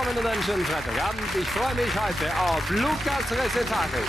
Willkommen und einen schönen Freitagabend. Ich freue mich heute auf Lukas Resetaris,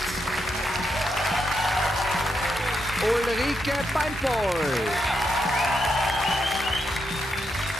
Ulrike Beinpohl,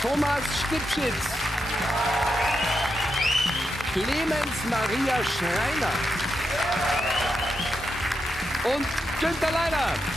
Thomas Stipschitz, Clemens Maria Schreiner und Günther Leiner.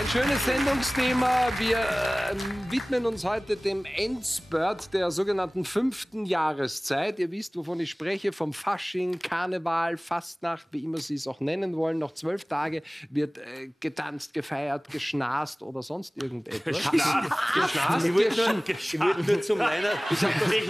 Ein schönes Sendungsthema. Wir äh, widmen uns heute dem Endspurt der sogenannten fünften Jahreszeit. Ihr wisst, wovon ich spreche, vom Fasching, Karneval, Fastnacht, wie immer Sie es auch nennen wollen. Noch zwölf Tage wird äh, getanzt, gefeiert, geschnast oder sonst irgendetwas. Geschnast. Geschnast. Ich wollte nur, ich wollte nur zum Leiner. Ich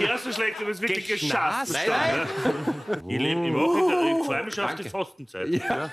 höre so schlecht, aber es ist wirklich geschafft. Geschnast. Ich, lebe, ich, mache, der- ich freue mich schon auf die Fastenzeit. Ja.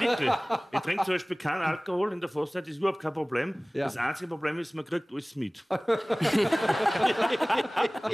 wirklich. Ich trinke zum Beispiel keinen Alkohol in der Fastenzeit, das ist überhaupt kein Problem. Ja. Das einzige Problem ist, man kriegt alles mit.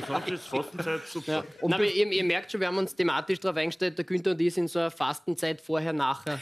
Sonst ist Fastenzeit super. Na, aber ihr, ihr merkt schon, wir haben uns thematisch darauf eingestellt, der Günther und ich sind so eine Fastenzeit vorher, nachher.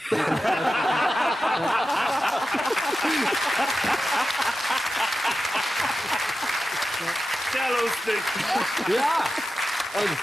Sehr lustig. Ja, und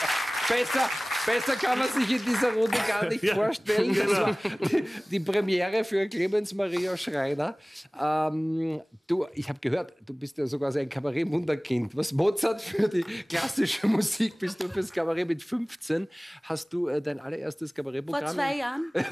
besser, besser kann man sich in dieser Runde gar nicht Ja, vorstellen. Das genau. war die, die Premiere für Clemens Maria Schreiner. Ähm, du, ich habe gehört, du bist ja sogar so ein Kabarett-Wunderkind. Was Mozart für die klassische Musik bist du fürs Kabarett mit 15. Hast du äh, dein allererstes Vor Kabarettprogramm? zwei Jahren.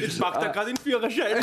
Jetzt macht er gerade den Führerschein.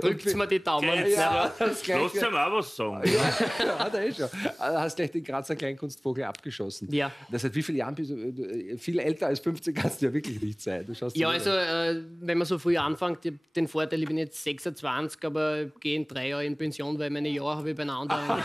Drückt mir die Daumen. Geht's? Ja, das Lass ihm auch was sagen. ja, hat er eh schon. Hast gleich den Grazer Kleinkunstvogel abgeschossen. Ja. Das seit wie vielen Jahren bist du? äh, Viel älter als 15 kannst du ja wirklich nicht sein. Ja, so- also, äh, wenn man so früh anfängt, ich den Vorteil, ich bin jetzt 26, aber gehe in drei Jahre in Pension, weil meine Jahre habe ich beieinander.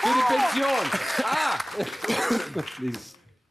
Für die Pension. Ah.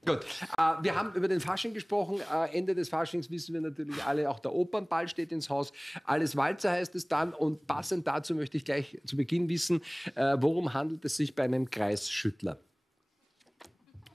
Gut. Äh, wir haben über den Fasching gesprochen. Äh, Ende des Faschings wissen wir natürlich alle, auch der Opernball steht ins Haus. Alles Walzer heißt es dann. Und passend dazu möchte ich gleich zu Beginn wissen, äh, worum handelt es sich bei einem Kreisschüttler?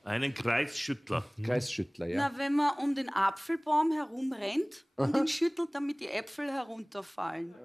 Einen Kreisschüttler. Kreisschüttler, ja. Na, wenn man um den Apfelbaum herumrennt und ihn schüttelt, damit die Äpfel herunterfallen.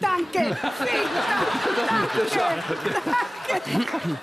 Danke! Vielen Dank! Danke! Danke!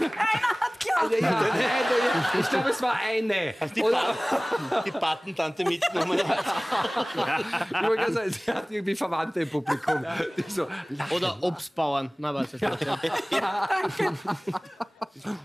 Einer hat geglaubt! Ja, eine, ja. Ich glaube, es war eine. Die, Oder, Pat die Patentante mitgenommen. ich wollte gerade sagen, sie hat irgendwie Verwandte im Publikum. Die so. Oder Obstbauern. Na, was ist das? Ja.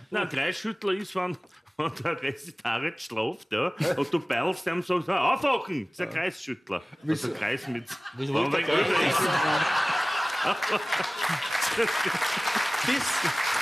Na, ein Kreisschüttler ist, wenn, wenn der Resitarit schlaft, ja, und du beilst ihm so, so aufwachen, das ist ein Kreisschüttler. Also ein Kreis mit. Wieso wenn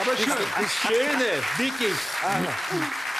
Aber schön. das Schöne, wirklich,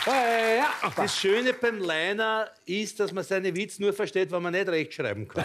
ja. das Schöne beim Leiner ist, dass man seine Witz nur versteht, wenn man nicht rechtschreiben kann.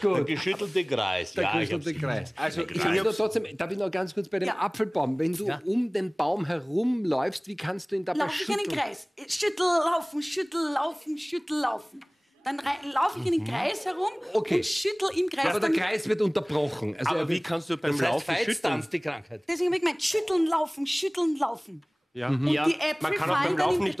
Der Gut. geschüttelte Kreis. Der ja, ich geschüttelte Kreis. Also ich Kreis. will nur trotzdem, darf ich noch ganz kurz bei dem Ja. Apfelbaum, wenn du um den Baum herumläufst, wie kannst du ihn dabei Laufe ich in den schütteln? Kreis. Schüttel, laufen, schüttel, laufen, schüttel, laufen. Dann laufe ich in den Kreis herum Okay. und schüttel im Kreis. Aber der Kreis wird unterbrochen. Also er Aber wie kannst du beim Das heißt, Laufen schütteln? Feitstanz, die Krankheit. Deswegen habe ich gemeint, schütteln, laufen, schütteln, laufen. Ja. Und Ja. die Äpfel Man kann auch beim Laufen nicht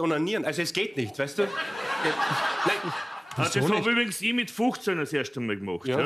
onanieren. Also es geht nicht, weißt du? Nein. Das habe übrigens ich mit 15 das erste Mal gemacht. Ja.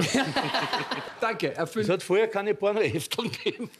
danke, Es erfüllt. hat vorher keine Pornohefteln gegeben.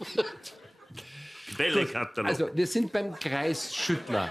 Quellekatalog. Also wir sind beim Kreisschüttler.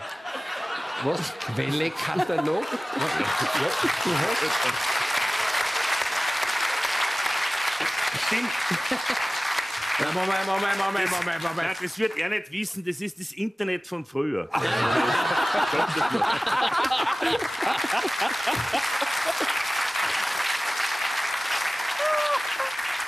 Was? Quellekatalog? Stimmt. Ja, Moment, Moment, Moment, Moment, Moment. Nein, das wird er nicht wissen, das ist das Internet von früher.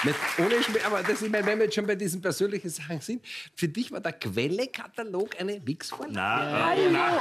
Nicht ohne Schmäh, aber das ist, wenn wir jetzt schon bei diesen persönlichen Sachen sind, für dich war der Quellekatalog eine Wichsvorlage? Nein, äh, nein,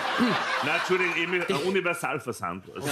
nein, Entschuldigung, eben ein Universalversand. Also,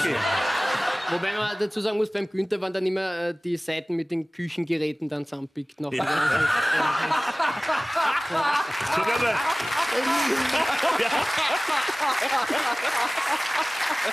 Wobei man dazu sagen muss, beim Günther waren dann immer äh, die Seiten mit den Küchengeräten dann zusammenpickt. Noch. Mal,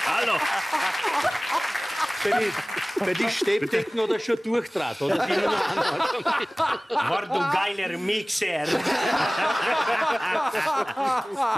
Hallo. Bei die, bei die Steppdecken oder schon Durchdraht, oder? Die. War du geiler Mixer.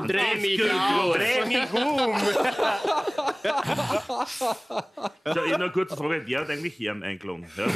Dreh mich auf. Dreh mich um. So, ich noch eine kurze Frage. Wer hat eigentlich Herrn eingeladen? Ja?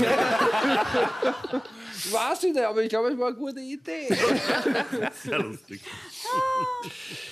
Weiß ich nicht, aber ich glaube, es war eine gute Idee. Sehr lustig.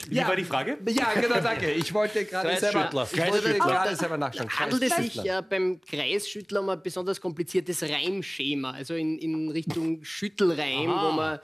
Wie war die Frage? Ja, genau, danke. Ich wollte gerade selber, Kreisschüttler. ich wollte gerade selber nachschauen. Handelt es sich äh, beim Kreisschüttler um ein besonders kompliziertes Reimschema, also in, in Richtung Schüttelreim, wo man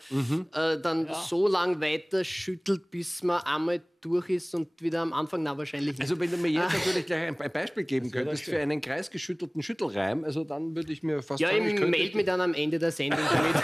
äh, dann so lang weiter schüttelt, bis man einmal durch ist und wieder am Anfang, na wahrscheinlich nicht. Also wenn du mir jetzt natürlich gleich ein ein Beispiel geben könntest für einen kreisgeschüttelten Schüttelreim, also dann würde ich mir fast ja, sagen, ich könnte... melde mich dann am Ende der Sendung damit.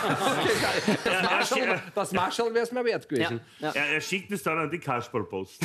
Das Marschall, das Marschall wäre es mir wert ja, gewesen. ja. Er, er schickt es dann an die Kasperlpost.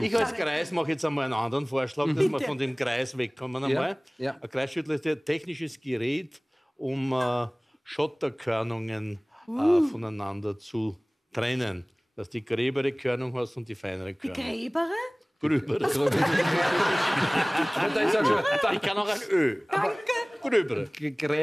Ich als Kreis mache jetzt einmal einen anderen Vorschlag, dass wir von dem Kreis wegkommen einmal. ja. Ein Kreisschüttler ist ein technisches Gerät, um äh, Schotterkörnungen äh, voneinander zu trennen. Dass die gröbere Körnung hast und die feinere Körnung. Gräbere? Gröbere. Schon Ich kann auch ein Ö. Danke. Gröbere.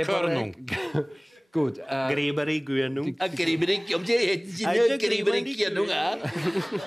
Körnung. Gut, äh, Gräbere Gürnung. Eine gröbere, haben Sie, hätten Sie nur gröbere Körnung auch?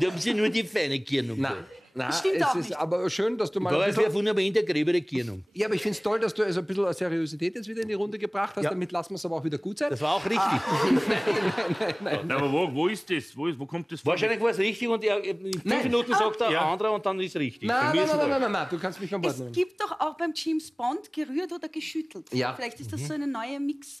Da haben Sie nur die feine Körnung. na, na, Stimmt es auch ist nicht. aber schön, dass du mal Da ein ist wer bisschen, von aber in der gröbere Körnung. Ja, aber ich finde es toll, dass du also ein bisschen Seriosität jetzt wieder in die Runde gebracht hast. Ja. Damit lassen wir es aber auch wieder gut sein. Das war auch richtig. Na, aber wo, wo ist das? Wo, ist, wo kommt das vor? Wahrscheinlich war es richtig und er, in fünf Nein. Minuten sagt der Ja. andere und dann ist es richtig. Nein, nein, nein, es nein, nein, nein, du kannst mich am Wort Es gibt doch auch beim James Bond gerührt oder geschüttelt. Ja. Vielleicht ist das so eine neue Mix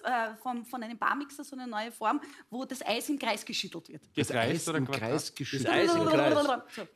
äh, vom, von einem Barmixer, so eine neue Form, wo das Eis im Kreis geschüttelt wird. Gekreist oder im Quadrat? Kreis geschüttelt. Eis im Kreis.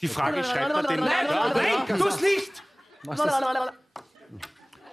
Die Frage schreibt man den. Nein, Nein, tu's nicht! Das-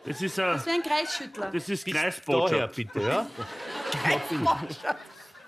Das ist, ein, Das wäre ein Kreisschüttler. das ist Daher Kreisbotschaft. bitte, ja?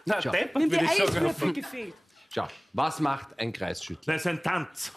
Na, deppert, würde ich sagen. Eiswürfel gefehlt. Schau, was macht ein Kreisschüttler? Es ist ein Tanz.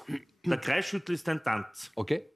Der Kreisschüttel ist ein Tanz. Okay?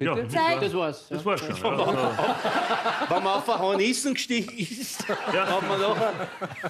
Ja, Bitte? Zeig. Das war's. Ja. das war schon. Ja. Wenn man auf ein Hornissen gestiegen ist, hat man noch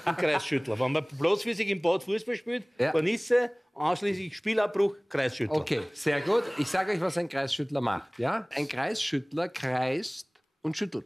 einen Kreisschüttler. Wenn man bloß für sich im Bad Fußball spielt, Ja. Hornisse, anschließend Spielabbruch, Kreisschüttler. Okay, sehr gut. Ich sage euch, was ein Kreisschüttler macht. Ja? Ein Kreisschüttler kreist und schüttelt.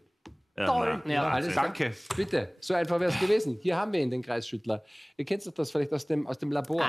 Ja, Toll. nein. Ja, Alles Danke. Bitte, so einfach wäre es gewesen. Hier haben wir ihn, den Kreisschüttler. Ihr kennt doch das vielleicht aus dem, aus dem Labor.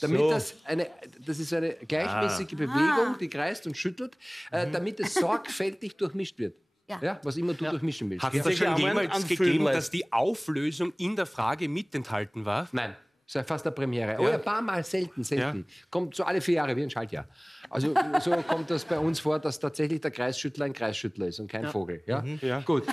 damit so. das eine, das ist eine gleichmäßige Bewegung, die kreist und schüttelt, äh, damit es sorgfältig durchmischt wird. Ja. was immer du durchmischen willst. Hat es Ja. schon jemals gegeben, dass die Auflösung in der Frage mit enthalten war? Nein, ist ja fast eine Premiere. Oh ja, ein paar Mal selten, selten. Kommt so alle vier Jahre wie ein Schaltjahr. Also so kommt das bei uns vor, dass tatsächlich der Kreisschüttler ein Kreisschüttler ist und kein Vogel. Ja? Ja. Gut.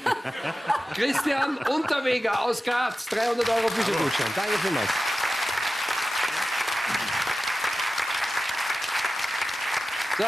Christian Unterweger aus Graz, 300 Euro Fischergutschein. Danke vielmals. So.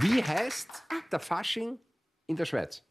Wie heißt der Fasching in der Schweiz?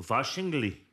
Faschingli.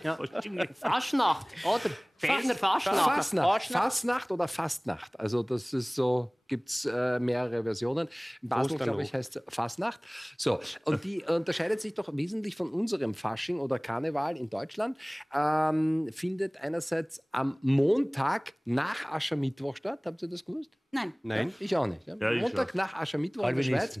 Faschingli. Faschnacht, oder? Faschnacht. Fastnacht. Fastnacht oder Fastnacht. Also das ist so, gibt es äh, mehrere Versionen. In Basel, glaube ich, heißt es Fastnacht. So, und die unterscheidet sich doch wesentlich von unserem Fasching oder Karneval in Deutschland. Ähm, findet einerseits am Montag nach Aschermittwoch statt. Habt ihr das gewusst? Nein. Nein. Ich auch nicht. Ja? Ja, ich Montag nach Aschermittwoch in der. Schweiz.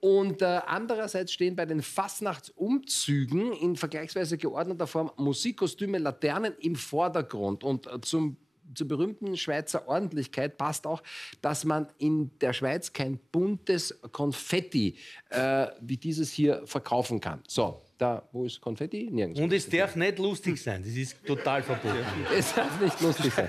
Und äh, andererseits stehen bei den Fastnachtsumzügen in vergleichsweise geordneter Form Musik, Kostüme, Laternen im Vordergrund. Und äh, zum zur berühmten Schweizer Ordentlichkeit passt auch, dass man in der Schweiz kein buntes Konfetti äh, wie dieses hier verkaufen kann. So, da, wo ist Konfetti? Nirgends. Und es darf nicht lustig sein, das ist total verboten. Es darf nicht lustig sein.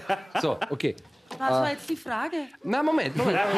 So, okay. Was war jetzt die Frage? Na, Moment, Moment. Ja,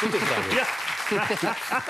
Gute Frage. ja.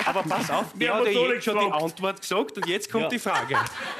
Aber pass auf, Wir der hat ja jetzt schon die. Antwort gesagt und jetzt kommt Ja. die Frage.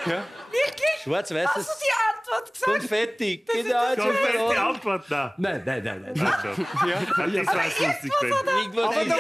Ja? Wirklich? Schwarz-Weiß Hast du die hast gesagt. Konfetti. Genau, Konfetti Antwort, nein. Nein, nein, nein, nein. Ja. Das war lustig. Ben. Irgendwas ist.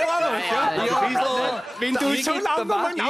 Wenn du so lange mal Er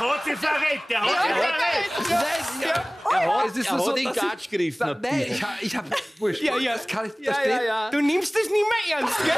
hat sich verrät, er hat sich verrät. Er hat, Es ist er so, hat den Gatsch gegriffen. ein Nein, ich, ich habe. Wurscht. Ja, ja. Das kann ich Ja, verstehen. ja, ja. Du nimmst das nicht mehr ernst, gell?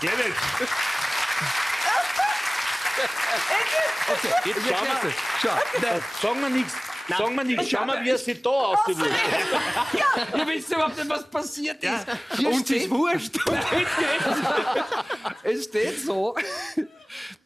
Clemens, Okay, jetzt schau mal. Schau, nein. Sagen wir nichts. Sagen wir nichts. Schau mal, wie er sich da ausgewurscht hat. Ihr wisst überhaupt nicht, was passiert ist. Hier Uns steht, ist wurscht. es steht so,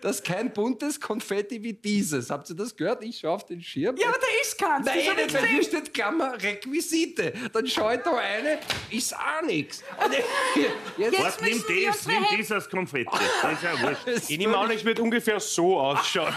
dass kein buntes Konfetti wie dieses. Habt ihr das gehört? Ich schaue auf den Schirm. Ja, aber da ist keins. Nein, nicht, weil hier steht Klammer Requisite. Dann schaue ich da eine, ist auch nichts. Jetzt, was nimm das, nimm das als Konfetti. Das ist ja wurscht. Ich nehme an, es wird ungefähr so ausschauen.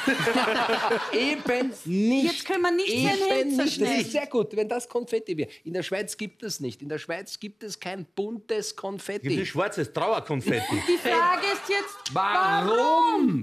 Eben nicht. Jetzt können wir nicht sein Eben nicht. Das ist sehr gut, wenn das Konfetti wäre. In der Schweiz gibt es nicht. In der Schweiz gibt es kein buntes Gibt Konfetti. es schwarzes Trauerkonfetti? Die Frage ist jetzt, Warum?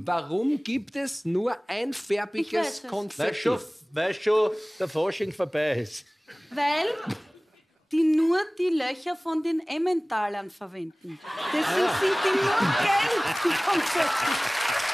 Warum gibt es nur einfärbiges es. Weil Konfetti? schon, weil schon der Fasching vorbei ist. Weil die nur die Löcher von den Emmentalern verwenden. Deswegen sind die nur gelb, die Konfetti.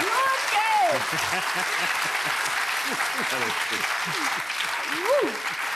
Nur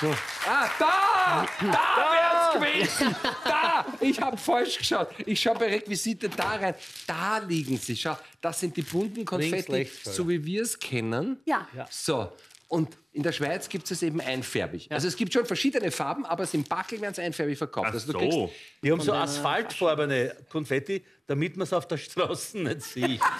gelb. Ah, da! Da wär's gewesen! Da! Ich habe falsch geschaut. Ich schaue bei Requisite da rein. Da liegen sie. Schau, das sind die bunten Konfetti, rechts, so wie wir es kennen. Ja. So. Und in der Schweiz gibt es eben einfärbig. Also es gibt schon verschiedene Farben, aber im Backel werden sie einfärbig verkauft. Ach also du so. Die haben so asphaltfarbene Konfetti, damit man es auf der Straße nicht sieht.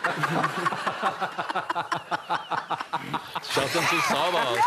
Schaut dann so sauber aus.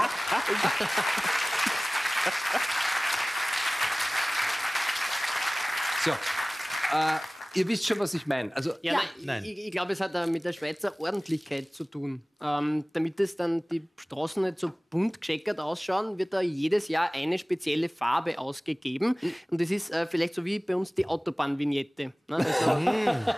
So. Äh, ihr wisst schon, was ich meine. Also, Ja, Ja. Nein, Ich, ich glaube, es hat mit der Schweizer Ordentlichkeit zu tun. Ähm, damit es dann die Straßen nicht so bunt gescheckert ausschauen, wird da jedes Jahr eine spezielle Farbe ausgegeben. Und das ist äh, vielleicht so wie bei uns die Autobahnvignette. Ne? Also,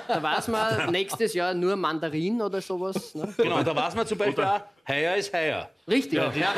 da weiß man nächstes Jahr nur Mandarin oder sowas. Ne? Genau, da weiß man zum Beispiel auch, heuer ist heuer. Richtig. Ja, ja.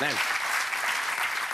Nein.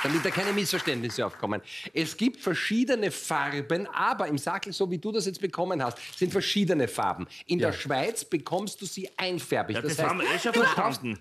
Damit da keine Missverständnisse aufkommen. Es gibt verschiedene Farben, aber im Sackel, so wie du das jetzt bekommen hast, sind verschiedene Farben. In der Schweiz bekommst du sie einfärbig. Ja, das, das heißt, haben wir eh schon verstanden.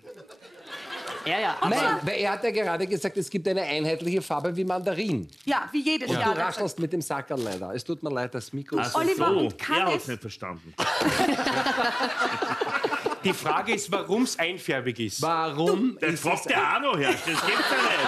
ja, ja. Nein, weil er hat ja gerade gesagt, es gibt eine einheitliche Farbe wie Mandarin. Ja, wie jedes Und du Jahr. raschelst mit dem Sackerl leider. Es tut mir leid, das Mikro ist Also Oliver, so, und kann er hat es- nicht verstanden. Die Frage ist, warum es einfärbig ist. Warum Das fragt der auch noch her. Das gibt's ja nicht.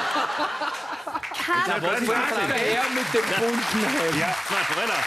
Kann, Was ist das denn? er mit dem bunten? Ja, na, Alter.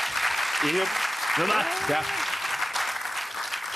Ich hab, mal, ja,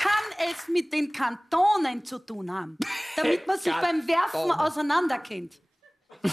kann es mit den Kantonen zu tun haben, damit man sich beim Werfen auseinanderkennt.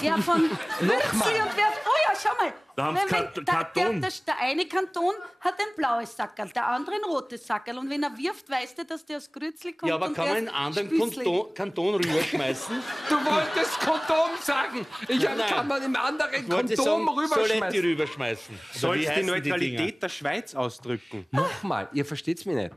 Ja, von Würzli und Werf. Oh ja, schau mal. Da Wenn- wenn Kat- der, der, Karton. der, eine Kanton hat ein blaues Sackerl, der andere ein rotes Sackerl. Und wenn er wirft, weißt du, dass der aus Grützli kommt. Ja, aber und kann man einen anderen. Kanton, Kanton rüberschmeißen? Du wolltest Kondom sagen. Ich Nein. kann man im anderen Ich Kondom sagen, Soletti rüberschmeißen. rüberschmeißen. Oder soll wie die Neutralität Dinger? der Schweiz ausdrücken? Nochmal, ihr versteht's mich nicht.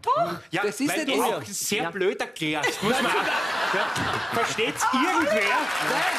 Ja, Das ist weil nicht du auch sehr blöd erklärst. Muss man ja, versteht's irgendwer,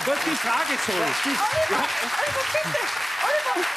was die Frage soll? Oliver, bitte! Oliver!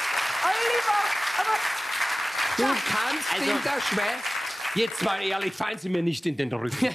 Oliver! Aber Du kannst Also- in der Schweiz. Jetzt mal ehrlich, fallen Sie mir nicht in den Rücken.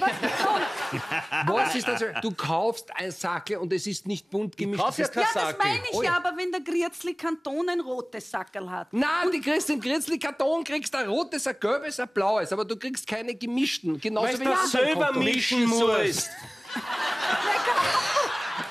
Was ist das? Du kaufst ein Sackel und es ist nicht bunt gemischt. ja Das ist- kein ja, das Sackel. meine ich Oh ja. ja, aber wenn der Grützli Kanton ein rotes Sackerl hat. Nein, die kriegst im Grizzly-Karton kriegst ein rotes, ein gelbes, ein blaues, aber du kriegst keine gemischten. Genauso Weil wie du selber mischen musst.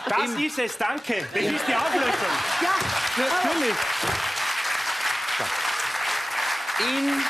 Das ist es, danke. Das ist die Auflösung. Ja, Natürlich. In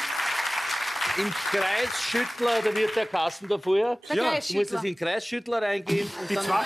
im Kreisschüttler, oder wird der Kasten da vorher? Der Du musst das in den Kreisschüttler reingehen und Die dann zwei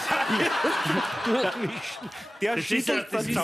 durchmischen. Der schüttelt ja- das den ist-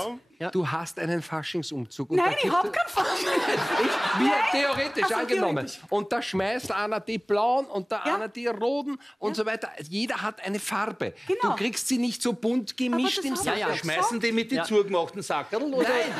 Zaun. Du hast einen Faschingsumzug. Und Nein, da ich hab keinen. Ich, wir theoretisch Also angenommen. theoretisch. Und da schmeißt einer die blauen und der Ja. einer die roten und so weiter. Jeder hat eine Farbe. Genau. Du kriegst sie nicht so bunt gemischt im Sack. Ja, ja. Schmeißen die mit den Ja. zugemachten Sackerl? Oder? Nein,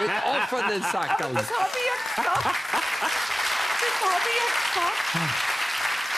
mit offenen Sackerl. Das habe ich ja gesagt. Das habe ich ja gesagt.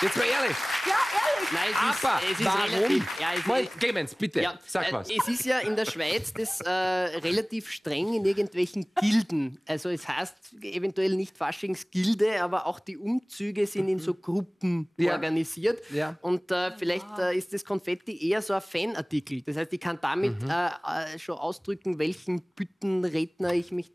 Jetzt mal ehrlich. Ja, ehrlich. Nein, es ist, Aber es ist warum? relativ. Ja, es Moment, Clemens, bitte, Ja, sag äh, was. Es ist ja in der Schweiz das äh, relativ streng in irgendwelchen Gilden. Also es heißt eventuell nicht Faschingsgilde, aber auch die Umzüge sind in so Gruppen Ja. organisiert. Ja. Und äh, vielleicht äh, ist das Konfetti eher so ein Fanartikel. Das heißt, ich kann damit Mhm. äh, äh, schon ausdrücken, welchen Büttenredner ich mich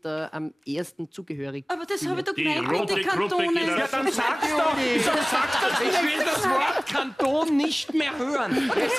da am ehesten zugehörig Aber das habe ich doch Die gemeint Kantonen. geht Ja, dann sag's doch. Dann sag's doch. Ich will das Wort Kanton nicht mehr hören. Es,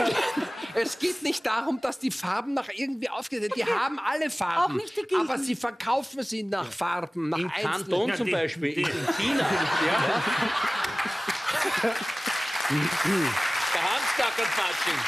es geht nicht darum, dass die Farben nach irgendwie aufgeteilt Die haben alle Farben. Auch nicht die Gilden. aber sie verkaufen sie nach Farben, nach In einzelnen. Kanton zum Beispiel, die- in China. Ja. Da haben sie gar kein Fasching.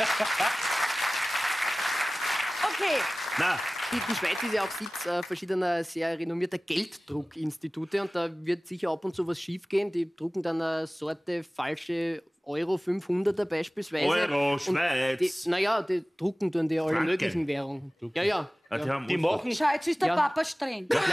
Okay. Na, Die, die Schweiz ist ja auch Sitz äh, verschiedener sehr renommierter Gelddruckinstitute und da wird sicher ab und zu was schiefgehen. Die drucken dann eine Sorte falsche Euro 500er beispielsweise. Euro, Und Schweiz. Die, naja, die drucken dann die alle Franken. möglichen Währungen. Ja, ja. ja, die, haben Die machen Schau, jetzt ist der Ja. Papa streng. Clemens.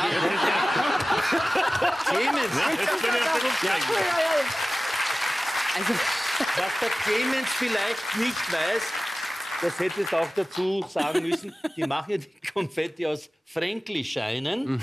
Ja, jetzt bin ich auf der Rückseite. Also, Was der Clemens vielleicht nicht weiß, das hättest du auch dazu sagen müssen, die machen ja die Konfetti aus Fränkli-Scheinen,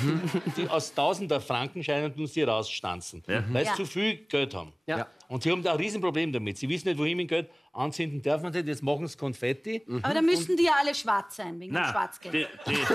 die aus Tausender Frankenscheinen tun sie rausstanzen, weil sie Ja. zu viel Geld haben. Ja. Und sie haben da ein Riesenproblem damit. Sie wissen nicht, wohin mit Geld anzünden darf man nicht, jetzt machen sie Konfetti. Aber da müssen die ja alle schwarz sein, wegen dem Schwarzgeld. die, die,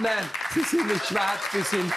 Nein, sie sind nicht schwarz, sie sind.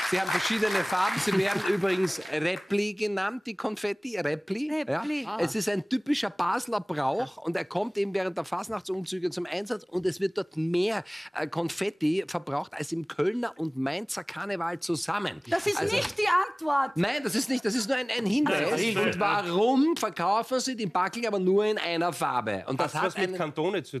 Sie haben verschiedene Farben. Sie werden übrigens Repli genannt, die Konfetti. Repli. Repli. Ja. Es ist ein typischer Basler Brauch und er kommt eben während der Fasnachtsumzüge zum Einsatz und es wird dort mehr äh, Konfetti verbraucht als im Kölner und Mainzer Karneval zusammen. Das ist Also- nicht die Antwort. Nein, das ist nicht, das ist nur ein, ein Hinweis. Und warum verkaufen sie die Backel aber nur in einer Farbe? Und das Hat was mit Kantone zu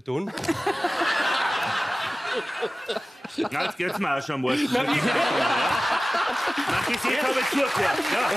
tun? na, jetzt geht's mir auch schon am Arsch. Na, bis jetzt habe ich zugehört. Ja.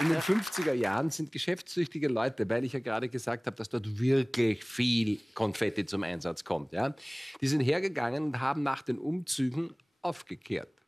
In den 50er Jahren sind geschäftstüchtige Leute, weil ich ja gerade gesagt habe, dass dort wirklich viel Konfetti zum Einsatz kommt. Ja? Die sind hergegangen und haben nach den Umzügen aufgekehrt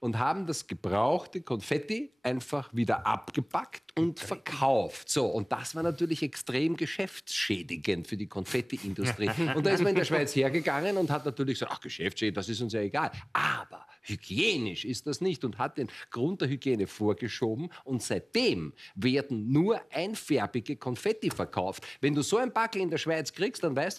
und haben das gebrauchte Konfetti einfach wieder abgepackt und verkauft. So, und das war natürlich extrem geschäftsschädigend für die Konfettiindustrie. Und da ist man in der Schweiz hergegangen und hat natürlich gesagt, ach, geschäftsschädigend, das ist uns ja egal. Aber hygienisch ist das nicht und hat den Grund der Hygiene vorgeschoben und seitdem werden nur einfärbige Konfetti verkauft. Wenn du so ein Backel in der Schweiz kriegst, dann weißt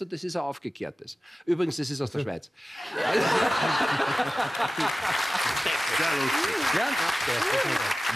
du, das ist ein aufgekehrtes. Übrigens, das ist aus der Schweiz. Sehr lustig. Ja?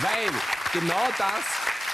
Weil genau das,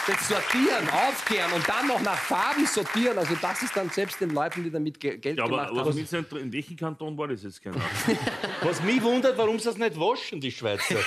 das Sortieren, Aufkehren und dann noch nach Farben sortieren, also das ist dann selbst den Leuten, die damit Ge- Geld Ja, aber gemacht was haben. so inter- in welchem Kanton war das jetzt genau? Was mich wundert, warum sie das nicht waschen, die Schweizer.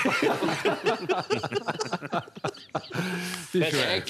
Die Schweiz.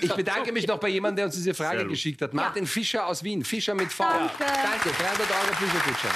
Ich bedanke mich noch bei jemandem, der uns diese Frage geschickt hat. Martin Fischer aus Wien. Fischer mit V. Danke. Danke, 300 Euro Fischergutschein.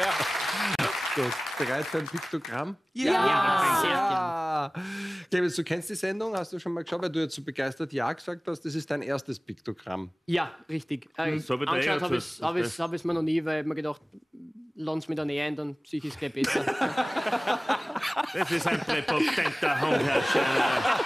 Ja. Gut, bereit für ein Piktogramm? ja, sehr gern. Ah. Clemens, du kennst die Sendung, hast du schon mal geschaut, weil du jetzt so begeistert Ja gesagt hast, das ist dein erstes Piktogramm. Ja, richtig. Äh, So eh angeschaut habe ich es hab ich's- hab ich's mir noch nie, weil ich mir gedacht, lass mich da näher ein, dann sehe ich es gleich besser. Das ist ein präpotenter Hund, Herr Scheiner.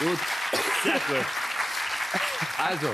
Gut, Sehr gut. also,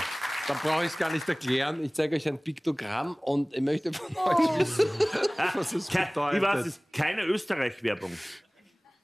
da brauche ich es gar nicht erklären. Ich zeige euch ein Piktogramm und ich möchte von euch wissen, was es Ke- bedeutet. Ich weiß es, keine Österreich-Werbung.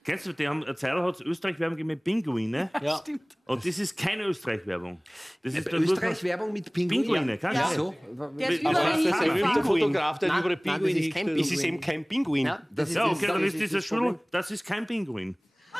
Kennst du, die haben eine Zeit hat es Österreich-Werbung mit Pinguine. Ja. Und das ist keine Österreich-Werbung. Das ist man- Österreich-Werbung mit Pinguin. Pinguine, kannst Ja. du? So? Der ist Aber überall was ist das Ein berühmter Fotograf, der Nein, überall nein, das Pinguine ist kein Es ist eben kein Pinguin. Ja, das Ja, ist- okay, dann das ist dieser das Problem. Schul, das ist kein Pinguin.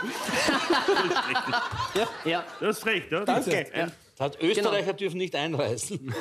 Ja. Du hast recht, ja? Danke. Das hat Österreicher dürfen nicht einreisen.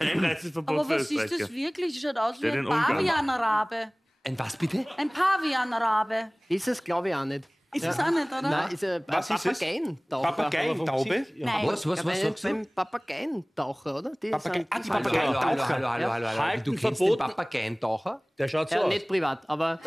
Einreiseverbot Aber für was ist das wirklich? Schaut aus wie ein. Pavianrabe. Ein was bitte? Ein Pavianrabe. Ist es, glaube ich, auch nicht. Ist es auch nicht, oder? Nein, ist ein Was ist es? Papageientaucher. Papageientaube? Nein. Was, was, Ja, was beim, sagst du? beim Papageientaucher, oder? Die Papagei sind- ah, die Hallo, hallo, hallo, Papageientaucher. hallo, hallo, hallo, hallo. Halten Du kennst den verboten. Papageientaucher? Der schaut so Ja, aus. nicht privat, aber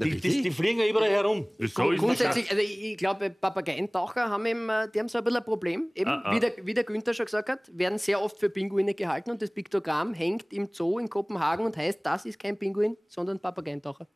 Die, die, die fliegen ja überall herum. Wieso grundsätzlich, also ich, ich glaube, Papageientaucher haben, eben, äh, die haben so ein bisschen ein Problem. Eben, Ah, ah. Wie, der, wie der Günther schon gesagt hat, werden sehr oft für Pinguine gehalten und das Piktogramm hängt im Zoo in Kopenhagen und heißt, das ist kein Pinguin, sondern Papageientaucher.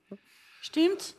Stimmt.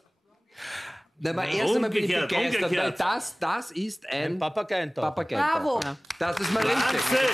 Na, aber erst einmal bin ich begeistert, weil das, das ist ein Papageientaucher. Papageientaucher. Bravo. Das ist mal richtig. Wahnsinn!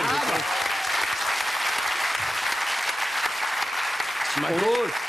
Mal gut.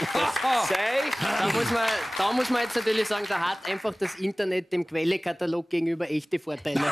Da muss, man, da muss man jetzt natürlich sagen, da hat einfach das Internet dem Quellekatalog gegenüber echte Vorteile.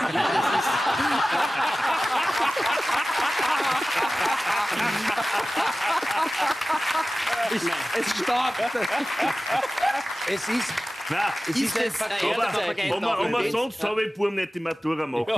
Es stoppt. Es ist, Nein, es ist, ein Verkehrszeichen. aber, aber, aber sonst habe ich Burm nicht die Matura gemacht.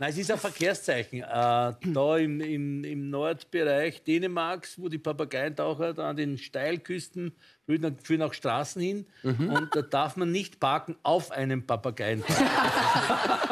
Nein, es ist ein Verkehrszeichen. Äh, da im, im, im Nordbereich Dänemarks, wo die Papageientaucher da an den Steilküsten führen, führen auch Straßen hin. Und da darf man nicht parken auf einem Papageientaucher.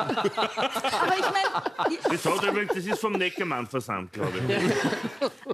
Aber ich meine, Das, hat übrigens, das ist vom Neckermann versandt, glaube ich.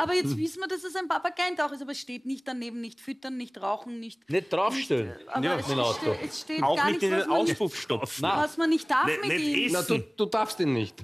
aber jetzt wissen wir, dass es ein Papageientaucher ist, aber es steht nicht daneben, nicht füttern, nicht rauchen, nicht. Nicht draufstellen. Aber Ja, es, mit dem Auto. steht, es steht Auch gar nicht nichts, in was den man, nicht, Auspuff stopfen. was man nicht darf Nicht- mit nicht ihm. Na, du, du darfst ihn nicht.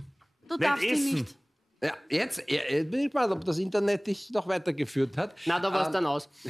Du Nicht darfst ihn essen. nicht. Ja, jetzt ja, jetzt bin ich gespannt, ob das Internet dich noch weitergeführt hat. Na, da war es dann aus.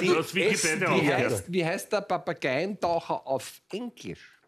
Du hast Wikipedia Wie aufgehört. heißt, wie heißt der Papageientaucher auf Englisch?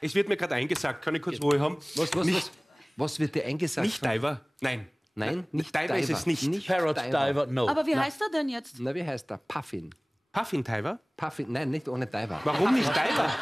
Es wird mir gerade eingesagt. Kann ich kurz Ruhe haben? Was, was, was, was wird dir eingesagt? Nicht Diver. Nein. Nein, nicht Diver ist es nicht. nicht Parrot Diver, no. Aber wie heißt er denn jetzt? Na, wie heißt der? Puffin. Puffin Diver? Puffin, nein, nicht ohne Diver. Warum nicht Diver?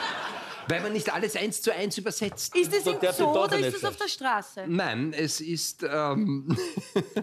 Weil man nicht alles eins zu eins übersetzt. Ist es im der Zoo oder ist es auf der Straße? Nein, es ist ähm,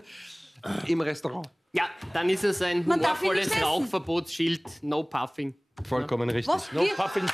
im Restaurant. Ja, dann ist es ein Man humorvolles. Rauchverbotsschild, no puffing. Vollkommen richtig. Was? no Wie? puffins,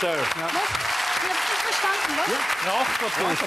Sir. Was? Ich hab's nicht verstanden, was? Rauchverbot.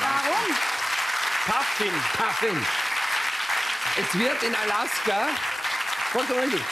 Warum? Puffin, Puffin. Es wird in Alaska, vollkommen richtig,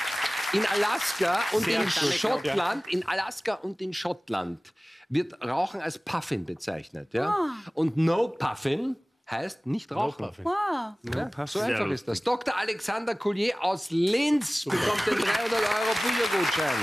in Alaska und in Schottland, in Alaska und in Schottland wird Rauchen als Puffin bezeichnet. Ja? Und No Puffin heißt nicht rauchen. Wow. Ja, so Sehr einfach ist das. Dr. Alexander Collier aus Linz bekommt den 300 Euro Büchergutschein.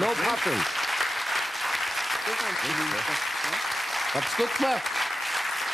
No Puffin. Hab's gut gemacht.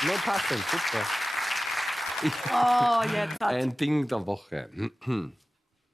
No Puffin, super. Oh, jetzt hat Ein Ding der Woche.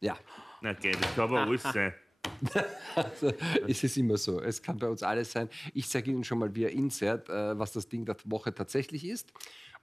Ja, Na, okay, das kann aber alles sein. also ist es immer so. Es kann bei uns alles sein. Ich sage Ihnen schon mal via Insert, äh, was das Ding der Woche tatsächlich ist.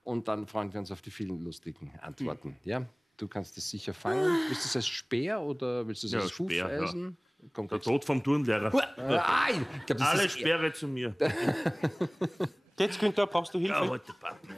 Und dann freuen wir uns auf die vielen lustigen Antworten. Ja, du kannst es sicher fangen. Willst du es als Speer oder willst du es Ja, als Speer, ja. Hufeisen? Komm, Der. Tod vom Turnlehrer. Ah, ich glaub, das Alle ist Sperre zu mir. Jetzt, Günther, brauchst du Ja, Hilfe? heute Partner.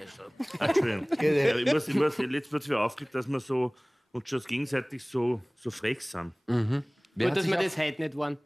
Ah, Entschuldigung. ja, ich muss, ich muss, letztes wird mir aufgeregt, dass wir so uns schon gegenseitig so, so frech sind. Wer Gut, hat dass wir das heute nicht waren.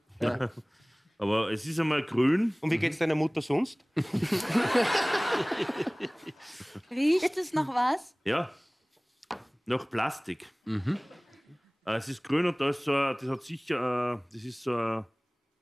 Aber es ist einmal grün. Und wie geht's deiner Mutter sonst? Riecht es nach was? Ja, nach Plastik. Äh, es ist grün und da ist so, ein- das hat sicher, äh, das ist so ein,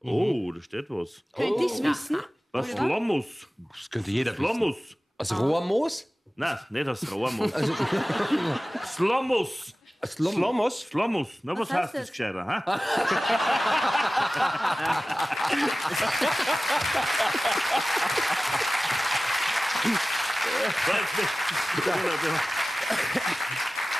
oh, da steht was. Könnte ich es wissen? Was? Slomus. Das könnte jeder wissen. Slomus. Aus Rohrmoos? Nein, nicht aus Rohrmoos. Slomus. Slomos? Slomus. Na, was, Was heißt heißt das gescheiter? Ha?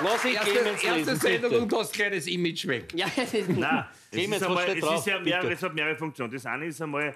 Lass ich Erste, Clemens erste lesen, Sendung bitte. und du hast kleines Image weg. Ja, Nein, es, ist, einmal, es, drauf? ist ja mehrere, es hat mehrere Funktionen. Das eine ist einmal,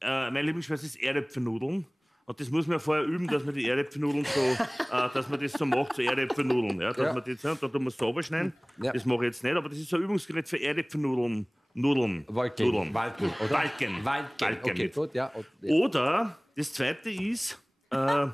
äh, meine Lieblingsspeise ist Erdäpfelnudeln. Und das muss man ja vorher üben, dass man die Erdäpfelnudeln so, äh, dass man das so macht, so Erdäpfelnudeln. Ja, dass Ja. man die, da tun wir es sauber schneiden. Ja. Das mache ich jetzt nicht, aber das ist so ein Übungsgerät für Erdäpfelnudeln. Nudeln. Walken. Nudeln. Walken, oder? Walken. Walken. Walken Okay, gut, ja. Oder das zweite ist, äh,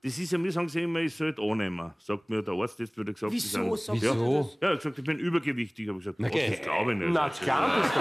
Das ist ja, mir sagen sie immer, ich sollte annehmen. Sagt mir der Arzt, jetzt würde gesagt, Wieso ich sagst ja. du Ja, er hat gesagt, ich bin übergewichtig. Ich habe gesagt, was, das glaube ich nicht. Na, klar bist du.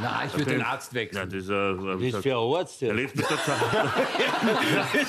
Nein, ich würde den Arzt Nein, wechseln. das ist, äh, Das ist für ein Arzt. der Ja.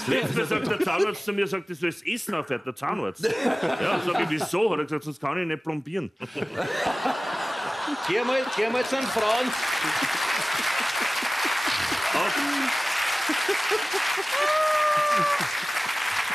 letzte sagt, der Zahnarzt zu mir, sagt, das soll das Essen aufhört, der Zahnarzt. Ja, sag ich, wieso? Hat er gesagt, sonst kann ich nicht plombieren. Geh mal, geh mal zu den Frauen.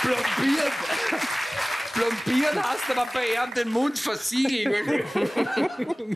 Plombieren! Plombieren hast aber bei ihm den Mund versiegelt.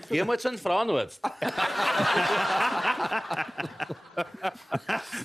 Geh mal zu den Frauenarzt.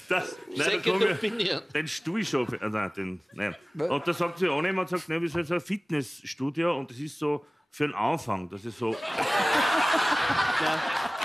Das, nein, da komm ich, kombinieren. den Stuhl schon. Äh, nein, den, nein. Und da sagt sie auch jemand, sagt, nein, wir sind so ein Fitnessstudio und das ist so für den Anfang. Das ist so.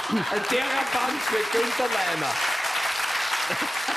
Ein Therapant für Günther Weiner.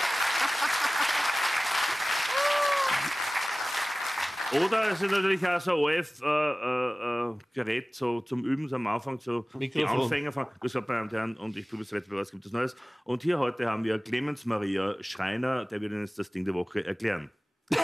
Oder es ist natürlich auch so ein OF-Gerät äh, so zum Üben, so am Anfang, so die Mikrofon. Anfänger von. Das hat bei Herren und ich tue das Wettbewerb, es gibt das Neues. Und hier heute haben wir Clemens Maria Schreiner, der wird jetzt das Ding der Woche erklären.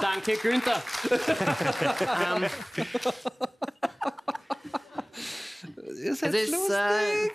Danke, Günther. ähm, Ihr seid es ist, äh,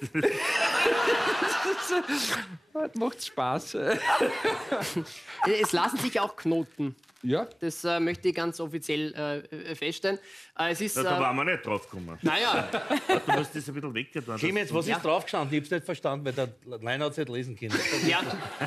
Macht Spaß. es lassen sich auch Knoten. Ja? Das äh, möchte ich ganz offiziell äh, feststellen. Äh, es ist. Ja, da äh, waren wir nicht drauf gekommen. naja, Du musst das ein bisschen weggetan. Clemens, was ist draufgestanden? Ich hab's nicht verstanden, weil der Lein hat es nicht lesen können. ja,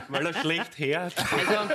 Weil er schlecht hört. also.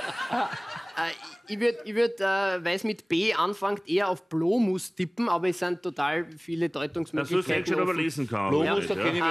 Äh, ich würde, ich würd, äh, weil es mit B anfängt, eher auf Blomus tippen, aber es sind total viele Dass du es Deutungsmöglichkeiten. nicht schon aber offen. lesen kann. Blomus, da kenne ich mich.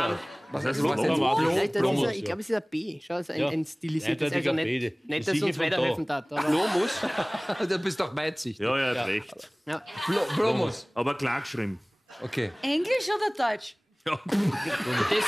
Was heißt das ist Blomus, ein, ich glaube, es ist ein B. Schau, es ist ein, Ja. ein stilisiertes. Also B. nicht, Die nicht dass es uns von da. weiterhelfen hat. Blomus? du bist doch Weitsicht. Ja, er hat recht. ja. Blo Blomus. Aber klar geschrieben. Okay. Englisch oder Deutsch? Ja. Das,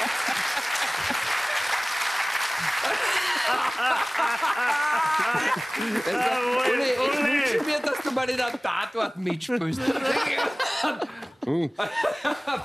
Uli, ich wünsche mir, dass du mal in einem Tatort mitspielst.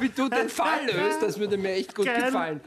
Wie du den Fall löst, das würde mir echt gut gefallen.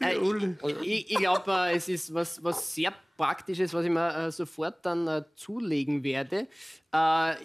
Äh, ich ich glaube, äh, es ist was, was sehr Praktisches, was ich mir äh, sofort dann äh, zulegen werde. Äh, ich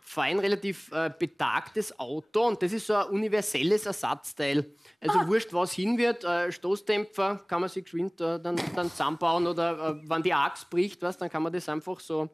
fahre ein relativ äh, betagtes Auto und das ist so ein universelles Ersatzteil. Also wurscht, was hin wird, äh, Stoßdämpfer kann man sich geschwind äh, dann, dann zusammenbauen oder wenn die Axt bricht, was, dann kann man das einfach so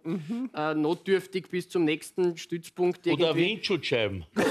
äh, notdürftig bis zum nächsten Stützpunkt Oder irgendwie Windschutzscheiben. zum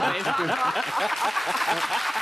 Beispiel.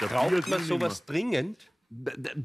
Braucht man sowas dringend?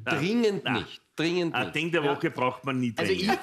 Dringend nicht. Dringend Ein nicht. Ding der Woche braucht man nie Also ich, dringend.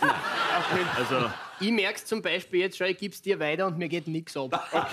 Also, Ich merke es zum Beispiel jetzt schon, ich gebe es dir weiter und mir geht nichts ab.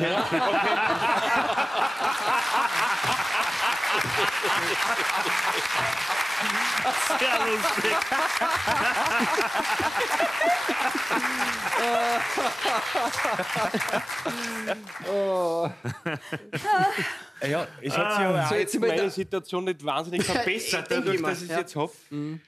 sehr lustig. Ah Ja, es hat sich aber auch so, jetzt meine. Situation nicht wahnsinnig verbessert, dadurch, ich mal, dass ich es ja. jetzt habe.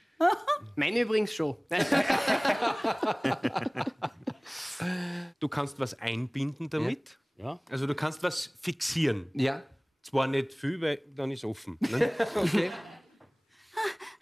Meine übrigens schon. Du kannst was einbinden damit. Ja. Also du kannst was fixieren. Ja, Zwar nicht viel, weil dann ist offen. Ne? okay.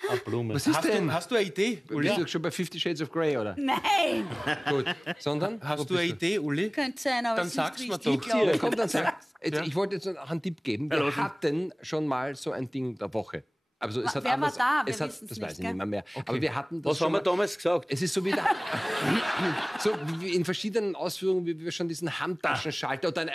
Eine Blume. Was ist hast, denn? du, hast du eine Idee, Uli? Bist du schon bei Fifty Shades of Grey, oder? Nein, Gut. Sondern? Hast du eine Idee, Uli? könnte sein, aber Dann sag's nicht mir doch. Komm, dann sag. Jetzt, Ich wollte jetzt noch einen Tipp geben. Wir hatten schon mal so ein Ding der Woche. Also es hat Wer war anders, da? Wir Es hat, das nicht, weiß ich nicht mehr, mehr. Aber wir hatten das Was haben wir mal. damals gesagt? Es ist so wie der, so wie in verschiedenen Ausführungen, wie wir schon diesen Handtaschenschalter oder einen äh,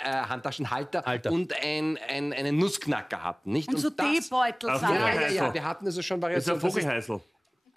Handtaschenhalter Halter. und ein, ein, einen Nussknacker hatten, nicht? Und so Teebeutel. Ja, ja, ja, wir hatten also schon Das ist ein Variationen. Das ist Vogelhäusl.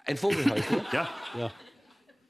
ein Vogelhäusl. Ja. Ja.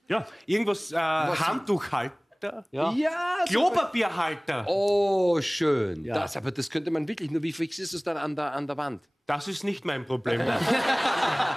Ja. Irgendwas, äh, Handtuchhalter? Ja. ja, so Klopapierhalter? Oh, schön. Ja. Das, aber das könnte man wirklich. Nur wie fix ist es dann an der, an der Wand? Das ist nicht mein Problem.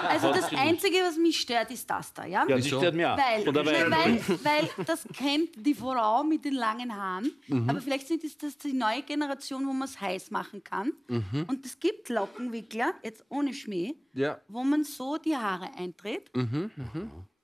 Also das Einzige, was mich stört, ist das da, ja? Ja, das stört mich auch. Weil, Oder weil, weil, weil das kennt die Frau mit den langen Haaren. Mhm. Aber vielleicht sind ist das die neue Generation, wo man es heiß machen kann. Mhm. Und es gibt Lockenwickler, jetzt ohne Schmäh, Ja. wo man so die Haare eindreht Mhm,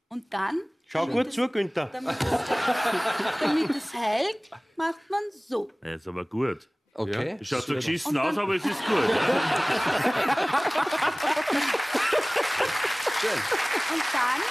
und dann Schau gut zu, Günther. Damit es, damit es heilt, macht man so. Ja, ist aber gut. Okay. Schaut so geschissen aus, aber es ist gut. Ja. Und dann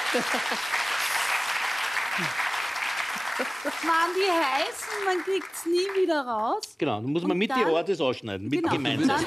waren die heiß und man kriegt es nie wieder raus. Genau, dann muss man Und mit die dann- Ohr das ausschneiden, mit Genau. gemeinsam.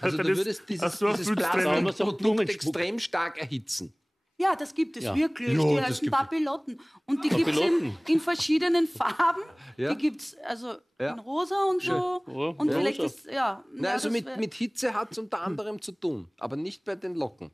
Also du das- würdest dieses, dieses fühlst du haben wir so Plastikprodukt Blumenschmuck. extrem stark erhitzen. Ja, das gibt es Ja. wirklich. Ja, die heißen. Papillotten. Und die gibt es in, in verschiedenen Farben. Ja. Die gibt es also Ja. in rosa und so. Ja, Und vielleicht ist, ja. Na, ja, also mit, mit Hitze hat es unter anderem zu tun, aber nicht bei den Locken.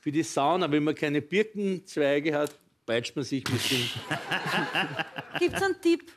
Für die Sauna, wenn man keine Birkenzweige hat, peitscht man sich mit dem. Gibt's einen Tipp?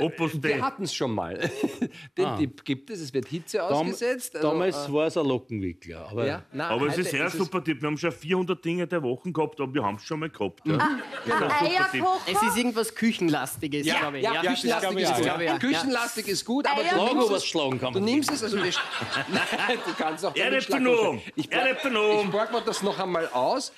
Opus Wir hatten es schon mal. Den Ah. Tipp gibt es, es wird Hitze Dam ausgesetzt. also, damals äh, war es ein Lockenwickler. Aber ja, na, Aber es ist sehr super Tipp. Wir haben schon 400 Dinge der Woche gehabt, aber wir haben es schon mal gehabt. Ja. Ein Eierkocher? Es ist irgendwas Küchenlastiges, Ja, glaube ich. ja, küchenlastig glaube ich ist gut. ja. Ja. Küchenlastig ist gut, aber Eier- du was es, schlagen kann du nimmst es, also das, Nein, du kannst auch damit lebt Schlag nur loswerden. um. Ich borg- ich borg mir das noch einmal aus,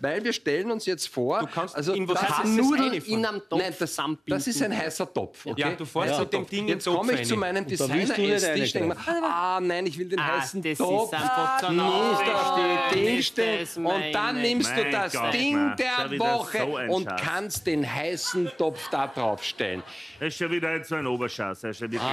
weil wir stellen uns jetzt vor, Du kannst also in was das ist Nudeln in einem Topf Nein, das, das ist ein heißer Topf. Okay? Ja, du fährst Heißer mit dem. Ding in den Jetzt komme ich zu meinem nicht Designer-Esstisch. denke mir. Ah, nein, ich will den Ah, heißen das Topf. so Nicht auf die Nein, Dingstelle. das Und dann nimmst du das Gott, Ding Mann. der wieder Woche so und Schatz. kannst den heißen Topf da drauf stellen. Das ist schon wieder jetzt so ein Oberschatz. Das ist schon wirklich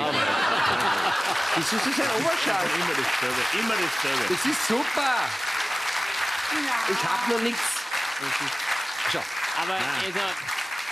Das ist ein Oberschatz. immer dasselbe. Immer dasselbe. Das ist super. Ich habe nur nichts. Schau, Aber also,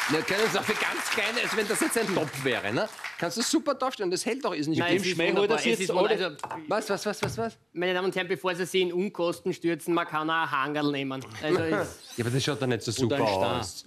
wir können es auch für ganz kleine, also wenn das jetzt ein Topf wäre, ne? kannst du es super draufstellen. Das hält doch, ist nicht nein, Schmäh das jetzt alle- Also, Was, was, was, was, was? meine Damen und Herren, bevor Sie sich in Unkosten stürzen, man kann auch ein Hangerl nehmen. Also, Ja, aber das schaut doch nicht so super aus.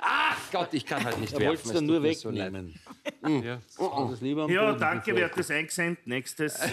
Ach Gott, ich kann halt nicht Er werfen. es dann nur mir so wegnehmen. Das lieber am Ja, danke, wer hat das eingesendet? Nächstes.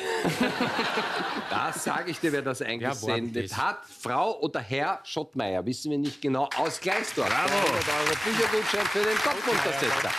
Das sage ich dir, wer das eingesendet hat. Frau oder Herr Schottmeier, wissen wir nicht genau, aus Gleisdorf. Bravo. 300 Euro Büchergutschein für den Top-Untersetzer.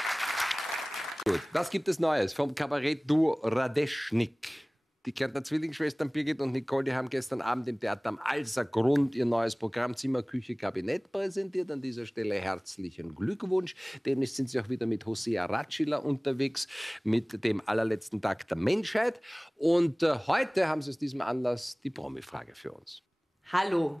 und. Gut, was gibt es Neues vom Kabarett-Duo Radeschnik? Die Kärntner Zwillingsschwestern Birgit und Nicole, die haben gestern Abend im Theater am Alser Grund ihr neues Programm Zimmer, Küche, Kabinett präsentiert. An dieser Stelle herzlichen Glückwunsch. Demnächst sind sie auch wieder mit Hosea Ratschiller unterwegs, mit dem allerletzten Tag der Menschheit. Und äh, heute haben sie aus diesem Anlass die Promi-Frage für uns. Hallo.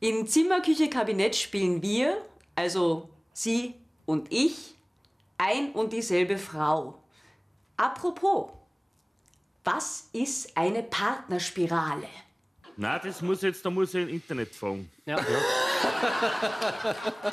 In Zimmer, Küche, Kabinett spielen wir, also Sie und ich, ein und dieselbe Frau. Apropos, was ist eine Partnerspirale? Nein, das muss jetzt, da muss ich im Internet fragen. Ja.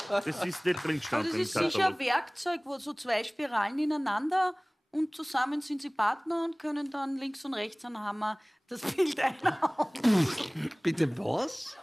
Das ist nicht drin Also gestanden das im ist sicher ein Katalog. Werkzeug, wo so zwei Spiralen ineinander und zusammen sind sie Partner und können dann links und rechts einen Hammer das Bild einhauen. Bitte was?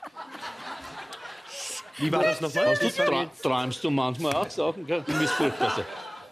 Wie war das nochmal? Hast du tra träumst du manchmal auch Sachen? gell? Du bist furchtbar.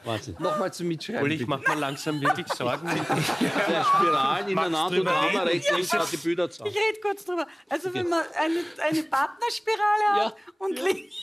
Wahnsinn. Nochmal zum Mitschreiben. Olli, ich mache mir langsam wirklich Sorgen. Ja, Spiralen ineinander und reden? rechts, links hat die Bilder zusammen. Ich rede kurz drüber. Also wenn man eine, eine Partnerspirale hat und links.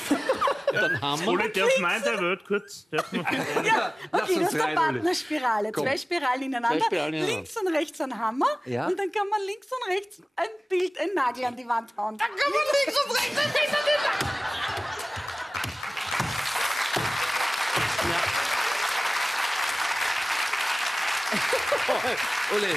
Dann Hammer. Olli, darf man der Welt kurz? Ja, okay, das ist eine Uli. Partnerspirale. Komm. Zwei Spiralen ineinander. Zwei Spiralen ineinander. Links und rechts ein Hammer. Ja. Und dann kann man links und rechts ein Bild, ein Nagel an die Wand hauen. Dann kann man links und rechts ein Bild an die Wand. Olli,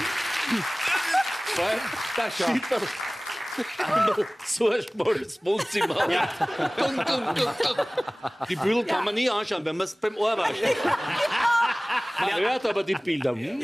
da schau. So ein schmales Wohnzimmer. Dun, dun, dun, dun. Die Bilder kann man nie anschauen, wenn man es beim Ohr wascht. Man hört aber die Bilder. Hm.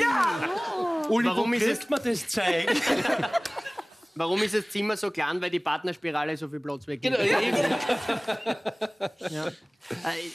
Uli, Warum wo ist man das zeigen? Warum ist das Zimmer so klein? Weil die Partnerspirale so viel Platz wegnimmt. Genau, eben. Ja. Äh,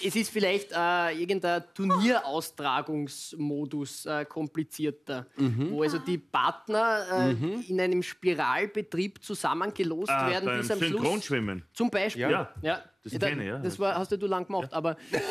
Es ist vielleicht äh, irgendein Turnieraustragungsmodus äh, komplizierter, wo also die Partner äh, in einem Spiralbetrieb zusammengelost Ah, werden beim bis am Schluss. Synchronschwimmen. Zum Beispiel. Ja. ja. Das da, kenn ich, ja. Das war, hast ja du lang gemacht, aber Nein,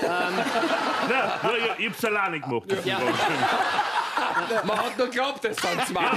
ja, ich, ich hab's alleine gemacht. Ja. Man hat nur geglaubt, es sind zwei.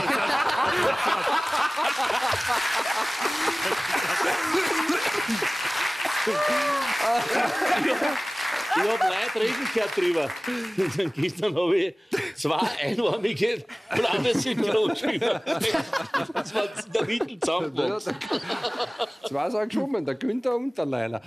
Ich habe Leute reden gehört drüber. Und dann gestern habe ich zwei einarmige Landessynchronschwimmer. Das war der Mittel Ja, zusammengewachsen. Zwei sind geschwommen, der Günther und der Leiner.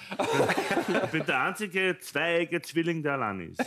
Ich bin der einzige zweieige Zwilling, der allein ist.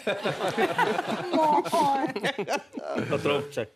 Der Tropfzeug.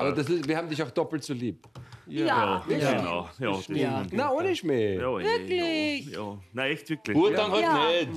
Aber das ist, wir haben dich auch doppelt so lieb. Ja. Genau. Ja, das Ja. stimmt. Na, ohne Schmäh. Ja, wirklich? Ja, ja. Nein, echt wirklich. Gut, dann halt Ja. nicht.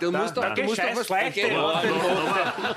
Du musst doch, du musst doch was Fleisch, vergeben.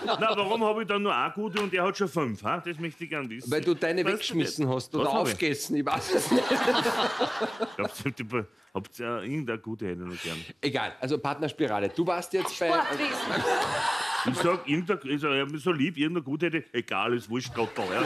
Na, warum habe ich dann nur eine gute und der hat schon fünf? Ha? Das möchte ich gerne wissen. Weil du deine Weißt weggeschmissen hast Was oder hab ich? aufgegessen, ich weiß es nicht. Glaubt ihr, habt ihr irgendeine gute hätte ich noch gern? Egal, also Partnerspirale. Du warst jetzt bei. Sportwesen. Ich sag, irgendeine, ich, sag, ich hab mich so lieb, irgendeine gute hätte, egal, ist wurscht, Gott da. Ja.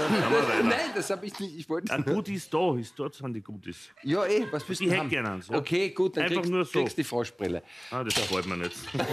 Nein, das habe ich nicht. Ich wollte. Ein Gut ist da, ist dort sind die Gutes. Ja, eh, was bist Ich du hätte haben? gern eins, ja. Okay, gut, dann Einfach kriegst, nur so. kriegst die Froschbrille. Ah, das gefällt mir nicht.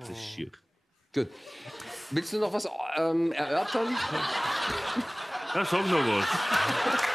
Das ist schier. Gut. Willst du noch was ähm, erörtern? Ja, sag noch was.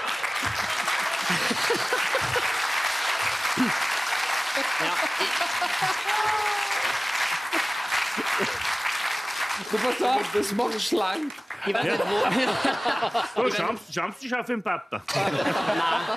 Du pass auf, das macht schlank. Ich weiß nicht, wo. Du schaust, schaust dich auf den Papa. nein,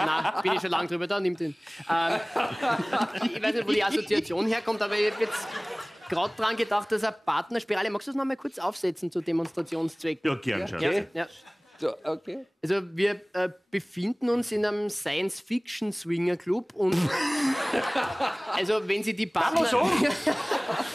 nein, bin ich schon lange drüber da, nimm den. Ähm, ich weiß nicht, wo die Assoziation herkommt, aber ich habe jetzt gerade dran gedacht, dass eine Partnerspirale. Magst du das noch mal kurz aufsetzen zu Demonstrationszwecken? Ja, gern schon. Ja, ja. So, okay. Also wir äh, befinden uns in einem Science-Fiction-Swinger-Club und also wenn Sie die Partner...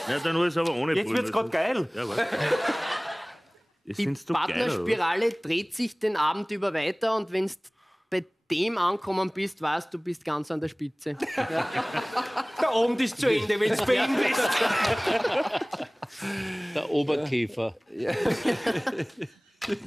Ja, dann ist aber ohne Jetzt wird's gerade geil. Ja, warte. Die du geil, oder? Partnerspirale dreht sich den Abend über weiter und wenn du bei dem ankommen bist, weißt du, bist ganz an der Spitze. Der Abend ist zu Ende, wenn du bei ihm bist. Der Oberkäfer.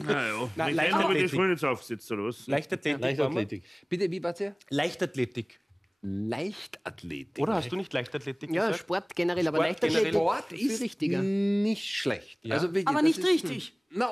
Naja, Na, mit denen habe ich Leichtathletik. früher nicht aufgesetzt, oder was? Leichtathletik. Bitte, wie wart ihr? Leichtathletik. Leichtathletik. Oder hast du nicht Leichtathletik Ja, gesagt? Sport generell, aber Sport Leichtathletik generell. Sport ist richtiger. nicht schlecht. Also wirklich, Aber das nicht richtig. Na,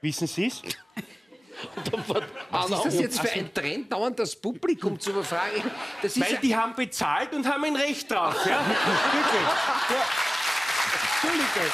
Wissen Sie es? was ist das jetzt für ein Trend, dauernd das Publikum zu befragen? Das ist Weil ja, die haben bezahlt und haben ein Recht drauf. Ja? Wirklich. Ja. Entschuldige.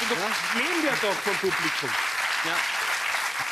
Aber wir leben ja doch vom Publikum.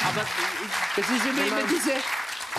Aber das ist ja wie immer diese.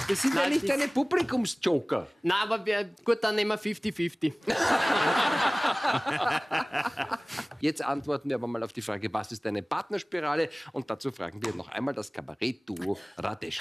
Das sind ja Nein, nicht das- deine Publikumsjoker. na, aber wir, gut, dann nehmen wir 50-50. Jetzt antworten wir aber mal auf die Frage, was ist deine Partnerspirale? Und dazu fragen wir noch einmal das Kabarett-Duo Radesch.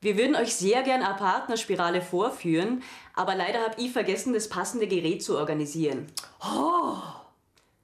Wir würden euch sehr gern eine Partnerspirale vorführen, aber leider habe ich vergessen, das passende Gerät zu organisieren.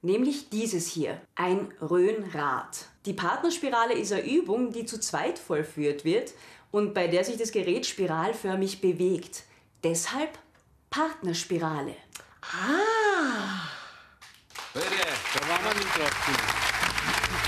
Nämlich dieses hier, ein Röhnrad. Die Partnerspirale ist eine Übung, die zu zweit vollführt wird und bei der sich das Gerät spiralförmig bewegt. Deshalb Partnerspirale. Da waren wir nicht drauf.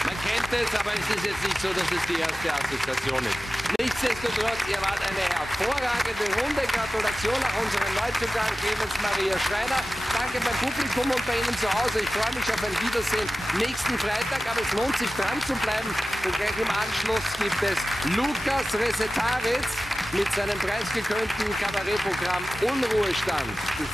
Man kennt es, aber es ist jetzt nicht so, dass es die erste Assoziation ist. Nichtsdestotrotz, ihr wart eine hervorragende Runde. Gratulation nach unserem Neuzugang Clemens Maria Schreiner. Danke beim Publikum und bei Ihnen zu Hause. Ich freue mich auf ein Wiedersehen nächsten Freitag, aber es lohnt sich dran zu bleiben, denn gleich im Anschluss gibt es Lukas Resetaritz mit seinem preisgekrönten Kabarettprogramm Unruhestand. Bis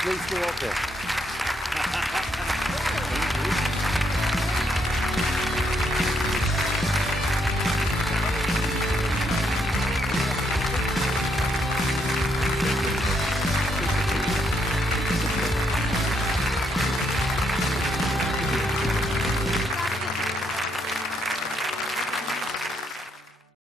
nächste Woche.